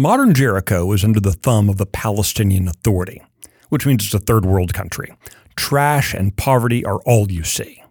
Modern Jericho is under the thumb of the Palestinian Authority, which means it's a third world country. Trash and poverty are all you see.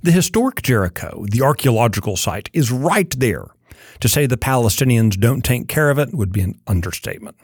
The historic Jericho, the archaeological site, is right there. To say the Palestinians don't take care of it would be an understatement.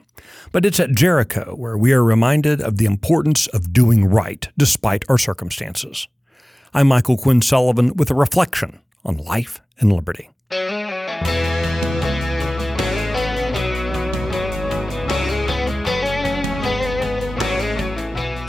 But it's at Jericho where we are reminded of the importance of doing right despite our circumstances. I'm Michael Quinn Sullivan with a reflection on life and liberty.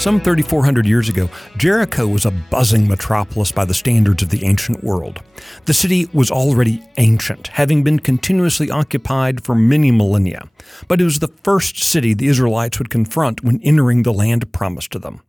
Some 3,400 years ago, Jericho was a buzzing metropolis by the standards of the ancient world. The city was already ancient, having been continuously occupied for many millennia, but it was the first city the Israelites would confront when entering the land promised to them.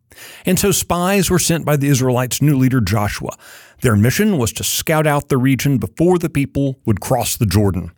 And so spies were sent by the Israelites' new leader Joshua. Their mission was to scout out the region before the people would cross the Jordan.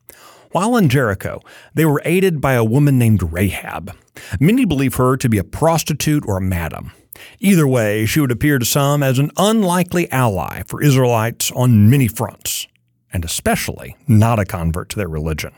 While in Jericho, they were aided by a woman named Rahab. Many believe her to be a prostitute or a madam. Either way, she would appear to some as an unlikely ally for Israelites on many fronts, and especially not a convert to their religion.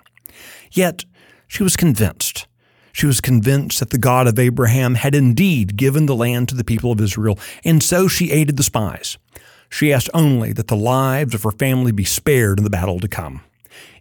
Yet, she was convinced. She was convinced that the God of Abraham had indeed given the land to the people of Israel, and so she aided the spies. She asked only that the lives of her family be spared in the battle to come.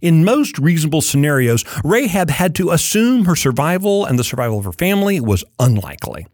In most reasonable scenarios, Rahab had to assume her survival and the survival of her family was unlikely.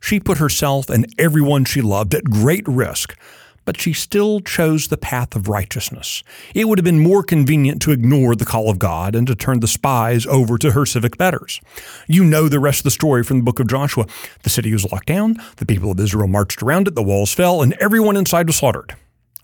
She put herself and everyone she loved at great risk, but she still chose the path of righteousness. It would have been more convenient to ignore the call of God and to turn the spies over to her civic betters. You know the rest of the story from the book of Joshua. The city was locked down, the people of Israel marched around it, the walls fell, and everyone inside was slaughtered.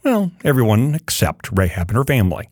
Well, everyone except Rahab and her family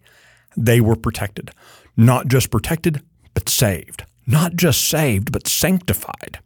they were protected. Not just protected, but saved. Not just saved, but sanctified.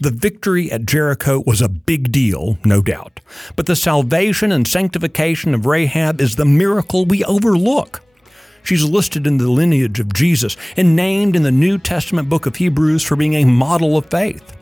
The victory at Jericho was a big deal, no doubt, but the salvation and sanctification of Rahab is the miracle we overlook. She's listed in the lineage of Jesus and named in the New Testament book of Hebrews for being a model of faith.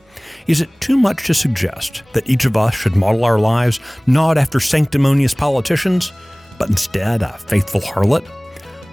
Is it too much to suggest that each of us should model our lives not after sanctimonious politicians, but instead a faithful harlot?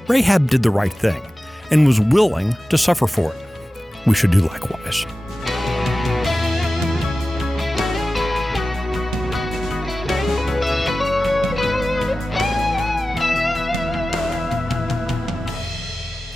Rahab did the right thing and was willing to suffer for it. We should do likewise.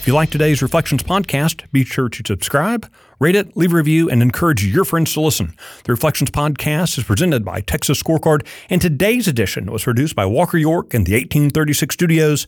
If you like today's Reflections podcast, be sure to subscribe, rate it, leave a review, and encourage your friends to listen. The Reflections podcast is presented by Texas Scorecard, and today's edition was produced by Walker York in the 1836 studios.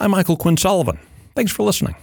I'm Michael Quinn Sullivan. Thanks for listening.